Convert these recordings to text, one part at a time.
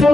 Se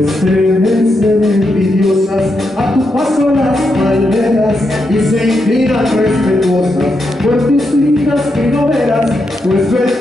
estremece envidiosas, a tu paso las palmeras y se inclinan respetuosas. Foi feito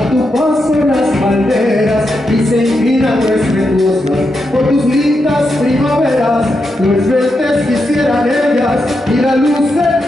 a tu paso las balderas y se inclinan respetuosas por tus lindas primaveras, los verdes quisieran ellas y la luz de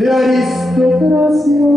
de aristocracia.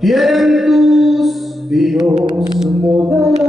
Tienen tus finos modales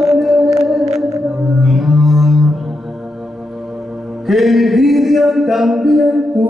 que envidian también tu